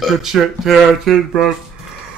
Good shit. Yeah, kid, bro.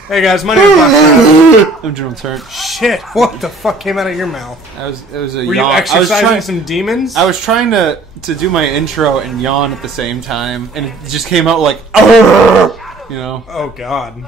Hey guys, my name's Black I'm General Turnt. Shit, what the fuck came out of your mouth? That was it was a Were you yawn. I was exercising trying. some demons? I was trying to to do my intro and yawn at the same time, and it just came out like, you know, oh god.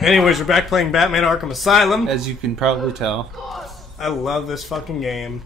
Anyways, we're back playing Batman Arkham Asylum. as you can probably tell. I love this fucking game.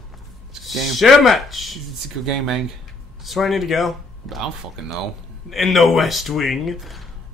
Game. So much. It's a good game, man. That's where I need to go. I don't fucking know. In the West Wing.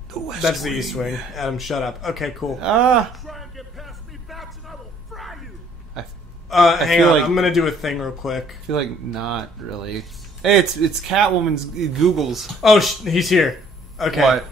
The West That's the East Wing. Adam, shut up. Okay, cool. Ah, Try and get past me, bats, and I will fry you. I Uh, hang feel on, like- I'm gonna do a thing real quick. I feel like not really. Hey, it's it's Catwoman's Google's. Oh, sh- he's here. Okay. What?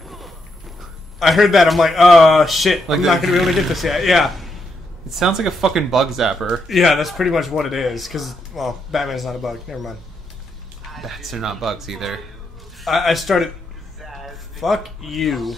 I heard that. I'm like, oh shit. Like I'm the- not gonna be able to get this yet. Yeah. It sounds like a fucking bug zapper. Yeah, that's pretty much what it is. Because, well, Batman's not a bug. Never mind. Bats are not bugs either. I, I started. Fuck you.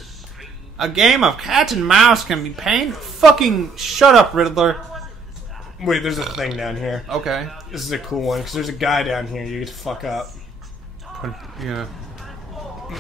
A game of cat and mouse can be pain. Fucking shut up, Riddler. Wait, there's a thing down here. Okay. This is a cool one because there's a guy down here you get to fuck up. Yeah.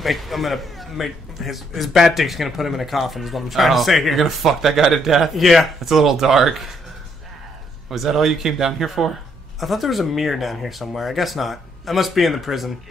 Make, I'm gonna make his his bat dick's gonna put him in a coffin. Is what I'm trying Oh, to say here. You're gonna fuck that guy to death. Yeah, It's a little dark. Oh, was that all you came down here for? I thought there was a mirror down here somewhere. I guess not. I must be in the prison.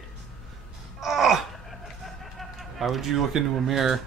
Why would you look into a mirror?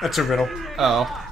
That's a riddle. Oh.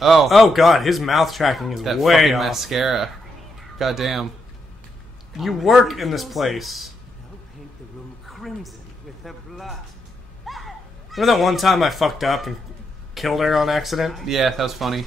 Oh. Oh god, his mouth tracking is that way fucking off. mascara. God damn. You work in this place. paint the room crimson with her blood. Remember that one time I fucked up and killed her on accident? Yeah, that was funny.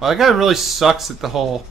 Well, that guy really sucks at the whole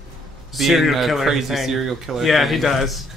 being Serial a crazy thing. serial killer. Yeah, thing. he does.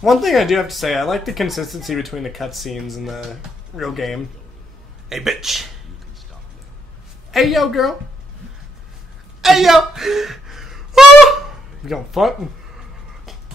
One thing I do have to say, I like the consistency between the cutscenes and the real game. Hey, bitch. Hey yo, girl. Hey, yo. You gonna fuck?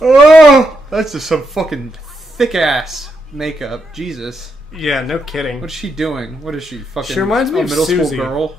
Oh, that's just some fucking thick ass makeup. Jesus. Yeah, no kidding. What's she doing? What is she? Fucking She reminds me of a of middle Susie. school girl.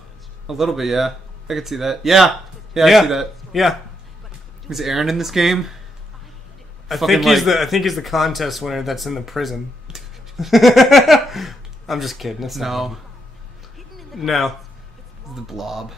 A little bit, yeah. I could see that. Yeah. Yeah, Yeah. I see that. Yeah, Is Aaron in this game? I Fucking think he's like- the I think he's the contest winner that's in the prison. I'm just kidding. It's No. not. The blob.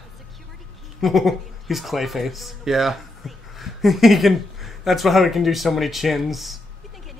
He's Clayface. Yeah. he can. That's how he can do so many chins.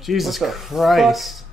Jesus What the Christ.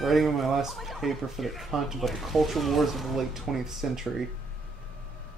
Writing on my last paper for the cunt about the culture wars of the late 20th century.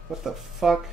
What the fuck?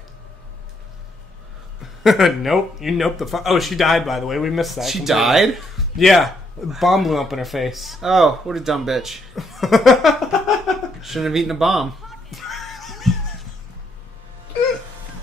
nope. You nope the fuck. Oh, she died. By the way, we missed that. She completely. died? Yeah, a bomb blew up in her face. Oh, what a dumb bitch. Shouldn't have eaten a bomb.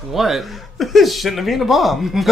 what? Shouldn't have been a bomb.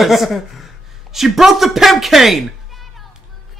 She broke the pimp cane!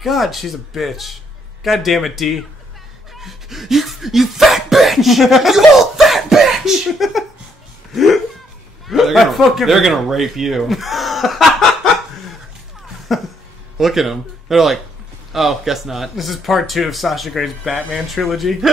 God, she's a bitch. God damn it, D. You, you fat bitch! you old fat bitch! They're gonna, they're gonna rape you. Look at them. They're like, oh, guess not. This is part two of Sasha Grey's Batman trilogy.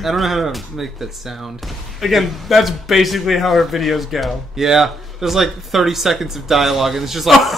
I don't know how to make that sound. Again, that's basically how our videos go. Yeah, there's like 30 seconds of dialogue, and it's just like.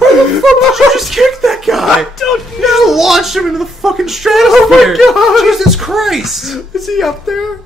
Where the fuck did you just kick guy? I don't know. You launched him into the fucking stratosphere. Oh my God. Jesus Christ! Is he up there?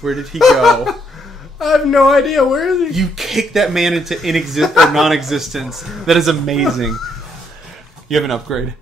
Where did he go? I have no idea. Where is he? you kicked that man into inexist or non-existence. That is amazing. You have an upgrade.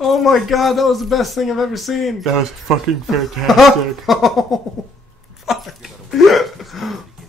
Oh my god, that was the best thing I've ever seen. That was fucking fantastic. oh, fuck.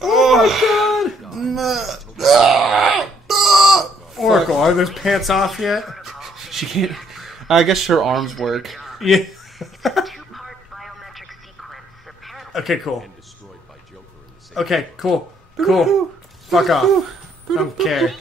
oh my god. Oh Oracle, are those pants off yet? She can't. I guess her arms work. Yeah. two-part biometric sequence apparently Okay, cool. Okay, cool. Cool. Fuck off. Don't care.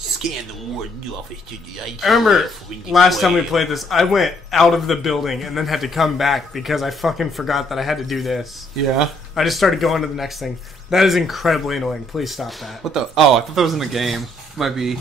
Scan the warden office to the IT. I remember last time we played this, I went out of the building and then had to come back because I fucking forgot that I had to do this. Yeah. I just started going to the next thing. That is incredibly annoying. Please stop that. What the? Oh, I thought that was in the game. Might be.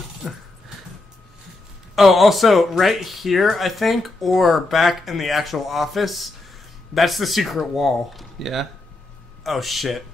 Oh, also, right here, I think, or back in the actual office, that's the secret wall. Yeah. Oh shit.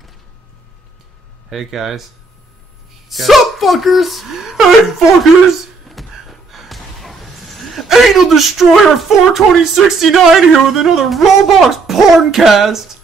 Hey guys. Sup, fuckers? Hey fuckers! Anal Destroyer 42069 here with another Roblox porncast!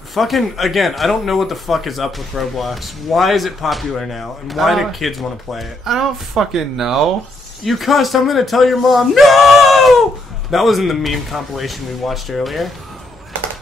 Fucking again, I don't know what the fuck is up with Roblox. Why is it popular now, and why Uh, do kids want to play it? I don't fucking know. You cussed. I'm gonna tell your mom. No. That was in the meme compilation we watched earlier.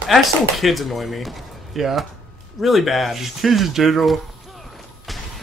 Actual kids annoy me. Yeah. Really bad. Kids in general.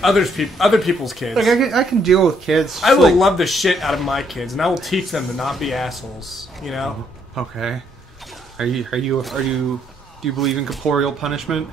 Others peop other people's kids. Like, I can, I can deal with kids. I will like, love the shit out of my kids, and I will teach them to not be assholes. You know. Mm-hmm. Okay. Are you, are you, are you, do you believe in corporeal punishment?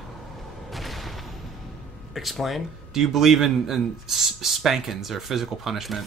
Explain. Do you believe in, in spankings or physical punishment?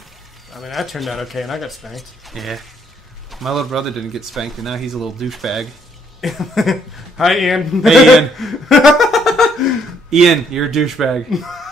I mean, that turned out okay, and I got spanked. Yeah. My little brother didn't get spanked, and now he's a little douchebag. Hi, Ian. Hey, Ian. Ian, you're a douchebag.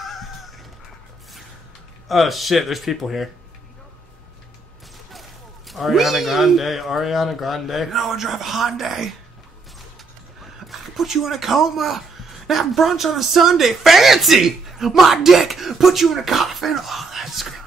oh shit, there's people here. Ariana Grande. Ariana Grande. No, I drive a Hyundai. I could put you in a coma and have brunch on a Sunday. Fancy! My dick put you in a coffin. Oh, that's screaming.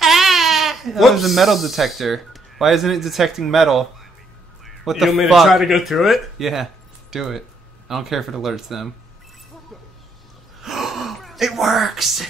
Ah! That was a metal detector. Why isn't it detecting metal? What You the want me to try to go through it? Yeah, do it. I don't care if it alerts them. It works!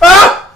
Ah!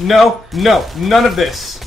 No, no, none of this.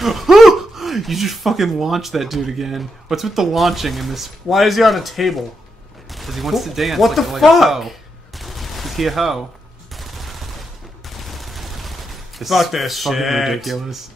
You just fucking launched that dude again. What's with the launching in this? Why is he on a table? Because he wants to dance. what like, the like fuck? A hoe. Is he a hoe? This Fuck is this fucking shit. ridiculous.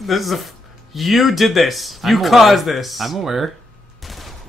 This is a. F- you did this. You I'm aware. caused this. I'm aware.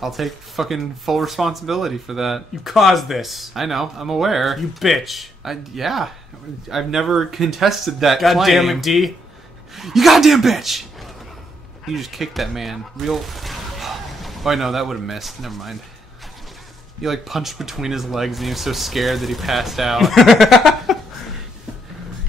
I'll take fucking full responsibility for that. you caused this. I know. I'm aware. You bitch. I, yeah. I've never contested that God claim. damn it, D. You goddamn bitch! You just kicked that man. Real. Oh, no, that would have missed. Never mind. You like punched between his legs and he was so scared that he passed out.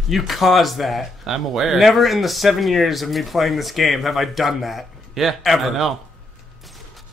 You caused that. I'm aware. Never in the seven years of me playing this game have I done that. Yeah, Ever. I know.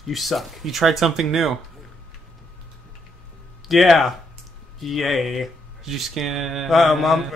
You suck. You tried something new. Yeah. Yay. Did you scan? Uh, mom,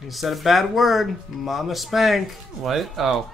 you said a bad word. Mama spank. What? Oh.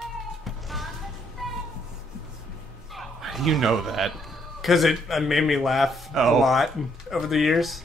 How do you know that? Because it, it made me laugh a Oh. lot over the years.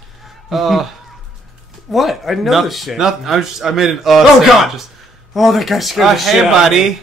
Uh, What? I know nothing, this shit. Nothing. I was. Just, I made an. Uh, Oh, sound, God. Just, Oh, that guy scared uh, the shit hey, out of me.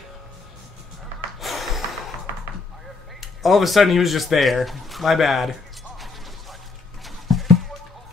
All of a sudden, he was just there. My bad.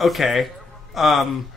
Okay. Um,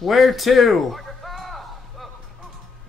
where to?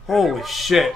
Holy shit.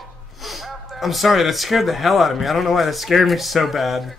I'm sorry, that scared the hell out of me. I don't know why that scared me so bad.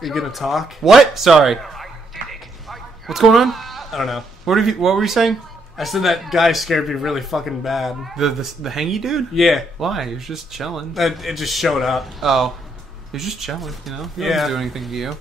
Are you gonna talk? What? Sorry. What's going on? I don't know. What have you? What were you saying? I said that guy scared me really fucking bad. The the, the hangy dude? Yeah, Why? He was just chilling. it, it just showed up. Oh. He was just chilling, you know? He Yeah. wasn't do anything to you.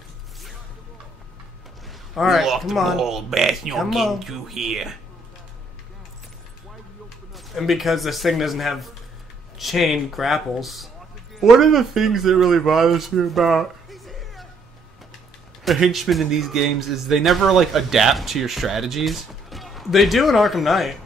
Alright, Lock come the on. wall, Beth. You're Come getting on. through here. And because this thing doesn't have chain grapples. One of the things that really bothers me about the henchmen in these games is they never like adapt to your strategies. They do in Arkham Knight.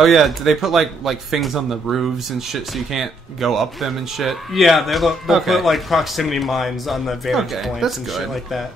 Oh yeah, do they put like like things on the roofs and shit so you can't go up them and shit? Yeah, they they'll Okay. put like proximity mines on the vantage Okay, points and good. shit like that.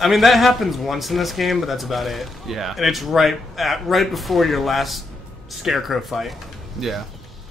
I mean, that happens once in this game, but that's about it. Yeah. And it's right at right before your last scarecrow fight. Yeah.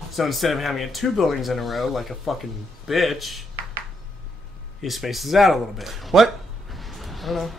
So instead of having it two buildings in a row like a fucking bitch, he spaces out a little bit. What? I don't know.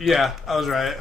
Yeah, I was right.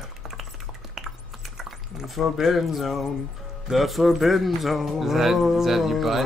The Forbidden Zone. The Forbidden Zone. Is that is that your butt?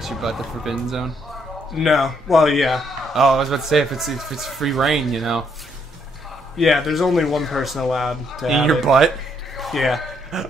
Is your butt the forbidden zone? No. Well, yeah. Oh, I was about to say if it's if it's free reign, you know. Yeah, there's only one person allowed to In your it. butt? Yeah.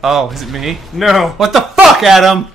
Oh, is it me? No. What the fuck, Adam?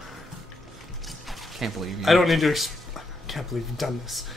Can't believe you. I don't need to. Exp- Can't believe you've done this.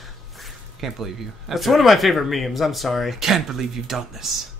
Can't believe you. That's After- one of my favorite memes. I'm sorry. Can't believe you've done this.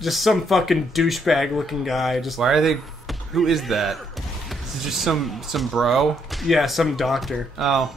Just some fucking douchebag looking guy. Just Why are they? Who is that? Is It's just some some bro. Yeah, some doctor. Oh,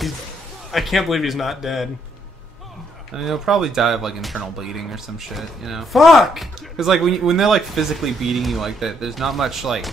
He's, I can't believe he's not dead. I mean, he'll probably die of like internal bleeding or some shit. You know, Fuck! because like when you, when they're like physically beating you like that, there's not much like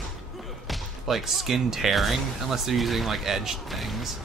like skin tearing unless they're using like edged things.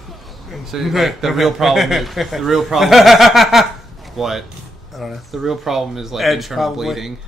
So like, the real problem, is, the real problem, is, what? I don't know. The real problem is like Edge, internal probably. bleeding.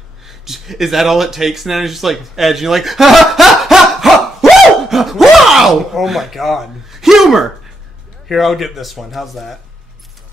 Is that all it takes now? It's just like edge. And you're like, ha, ha, ha, ha, woo! wow, Oh my god. humor. Here, I'll get this one. How's that?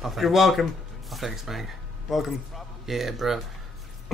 Oh. You're welcome. Oh, thanks, man. Welcome. Yeah, bro.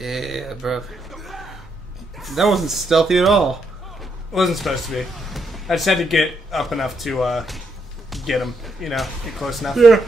yeah, bro. That wasn't stealthy at all. It wasn't supposed to be. I just had to get up enough to uh, get him. You know, get close enough. Yeah.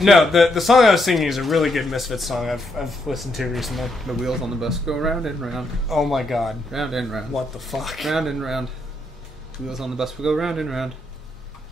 No, the the song I was singing is a really good Misfits song I've, I've listened to recently. The wheels on the bus go round and round, Oh my god. round and round, What the fuck? round and round. The wheels on the bus will go round and round,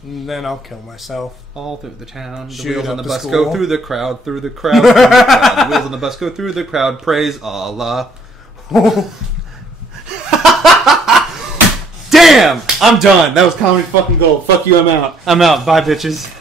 And then I'll kill myself. all through the town. The Shoot wheels on up the the bus school. go through the crowd, through the crowd, through the crowd. The wheels on the bus go through the crowd. Praise Allah. Damn! I'm done. That was comedy fucking gold. Fuck you. I'm out. I'm out. Bye, bitches.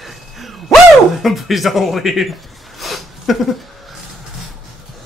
Woo! Please don't leave.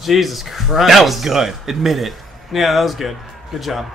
Jesus Christ. That was good. Admit it. Yeah, that was good. Good job.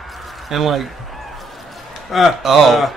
And like, Uh, Oh. uh,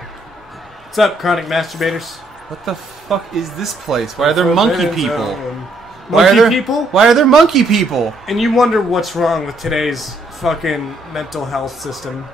what's up, chronic masturbators? what the fuck is this place? Why are there monkey people? Monkey Why are there people? Why are there monkey people? And you wonder what's wrong with today's fucking mental health system.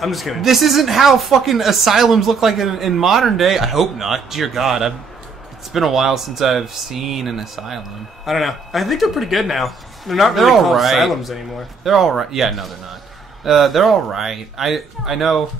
I'm just kidding. This isn't how fucking asylums look like in, in modern day. I hope not. Dear God, I've. It's been a while since I've seen an asylum. I don't know. I think they're pretty good now. They're not They're really all called right. asylums anymore. They're all right. Yeah, no, they're not. Uh, they're all right. I I know.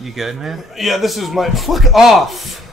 You good, man? Yeah, this is my fuck off.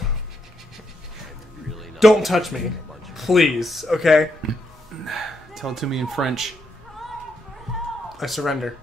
Really Don't touch me, please. Okay, Tell it to me in French. I surrender.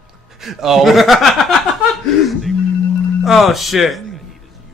Oh, Oh shit.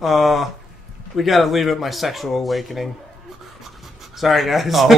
Uh, we gotta leave it my sexual awakening. Sorry, guys. oh,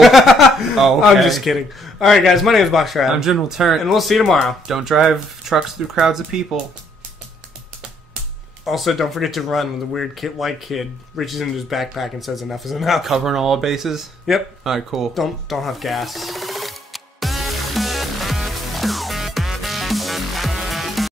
oh. I'm just kidding. All right, guys. My name is Box I'm General Turret. and we'll see you tomorrow. Don't drive trucks through crowds of people. Also, don't forget to run when the weird kid, white kid reaches into his backpack and says, "Enough is enough." Covering all bases. Yep. All right, cool. Don't don't have gas.